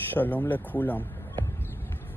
שלום לכולם.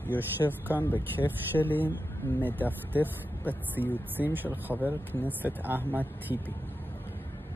יושב כאן בכיף שלי, מדפדף בציוצים של חבר הכנסת אחמד טיבי,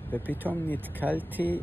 ופתאום נתקלתי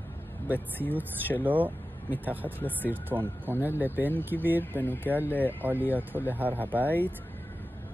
בציוץ שלו מתחת לסרטון. פונה לבן גביר בנוגע לעלייתו להר הבית,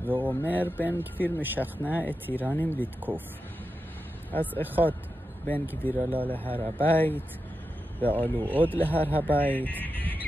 ואומר בן גביר משכנע את איראנים לתקוף. אז אחד, בן גביר עלה להר הבית, ועלו עוד להר הבית,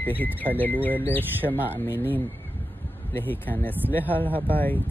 והתפללו אלה שמאמינים להיכנס להר הבית,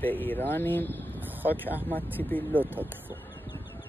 ואיראנים חוק אחמד טיבי לא תקפו.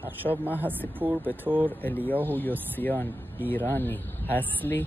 עכשיו מה הסיפור בתור אליהו יוסיאן, איראני, אסלי,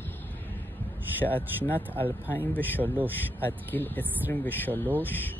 שעד שנת 2003 עד גיל 23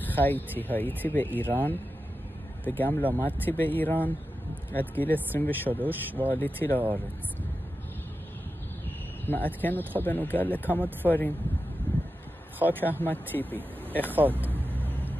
חייתי, הייתי באיראן معدكان تخبن نوگل کامد كم خاک احمد تیبی اخاد.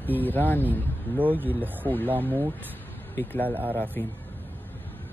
ایرانی لوگی لخو لاموت بگلال عرفیم.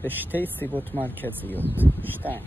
به شته سیبوت مرکزیوت. شتن.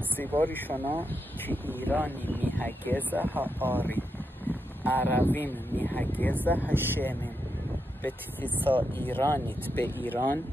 سیباری شنا که ایرانی میهگزه ها آری. عربیم میهگزه ها شمیم. به تفیسا ایرانیت به ایران.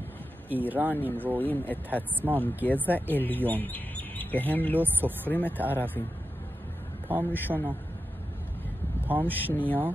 ایرانیم رویم اتتسمام گزه الیون. که هم لو سفریم تعرفیم. پام شنا. پام شنیا.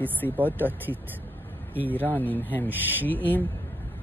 بسیبا داتیت. ایرانیم هم شیعیم.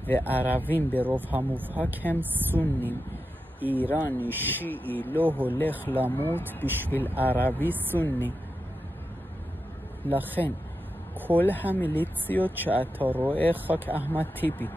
و عربیم به روف هموفهاک هم سونیم. ایرانی شیعی لوه و لخ لاموت بیشویل عربی سنی. لخن. کل همیلیציو چه اتا روه خاک احمد تیبی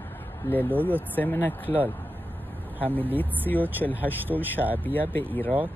للو یوتسه من کلال. המיליציות של השתול שעביה בעיראק,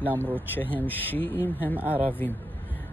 למרות שהם שיעים הם ערבים.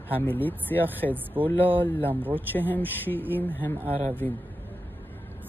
המיליציה חזבולה, למרות שהם שיעים הם ערבים.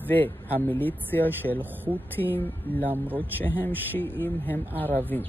והמיליציה של חות'ים, למרות שהם שיעים הם ערבים.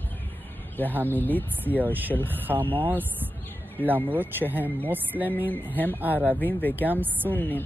והמיליציה של חמאס, למרות שהם מוסלמים, הם ערבים וגם סונים.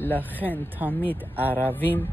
לכן תמיד ערבים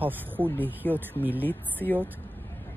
هafxulihiot militsiot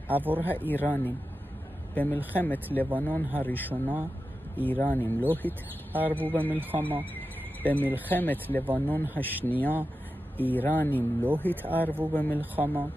avorha iranim به ملخمت لبنان هریشونا ایرانیم. لوهیت حربو به ملخما. به ملخمت لبنان هشنیا ایرانیم. لوهیت عربو به ملخما.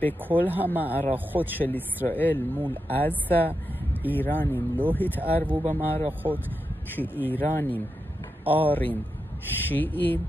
به کل همه ارا خود شل اسرائیل مول از ایرانیم. لوهیت عربو به خود که ایرانیم. آریم. شیعیم.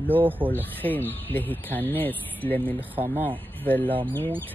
לא הולכים להיכנס למלחמה ולמות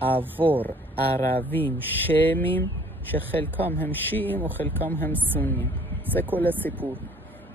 עבור ערבים שמים שחלקם הם שיעים או חלקם הם סונים. זה כל הסיפור.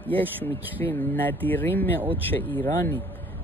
יש מקרים נדירים מאוד שאיראני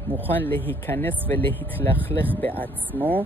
מוכן להיכנס ולהתלכלך בעצמו,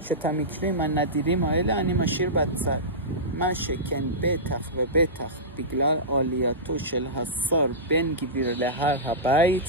שאת המקרים הנדירים האלה אני משאיר בצד. מה שכן בטח ובטח בגלל עלייתו של השר בן גביר להר הבית,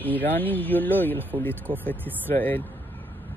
איראנים לא ילכו לתקוף את ישראל.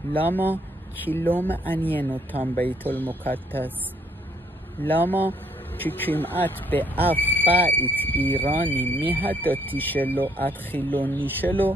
למה? כי לא מעניין אותם בית אל-מוקדס. למה? כי כמעט באף בית איראני מהדתי שלו עד חילוני שלו,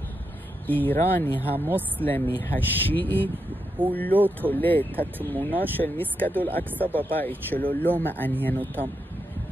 איראני המוסלמי השיעי הוא לא תולה את התמונה של מסגד אל-אקצא בבית שלו, לא מעניין אותם.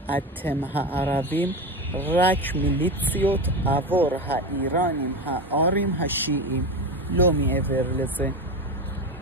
אתם הערבים רק מיליציות עבור האיראנים, הארים השיעים, לא מעבר לזה.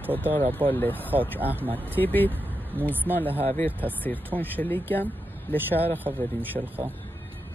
תודה רבה לחאג' אחמד טיבי, מוזמן להעביר את הסרטון שלי גם לשאר החברים שלך.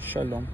שלום.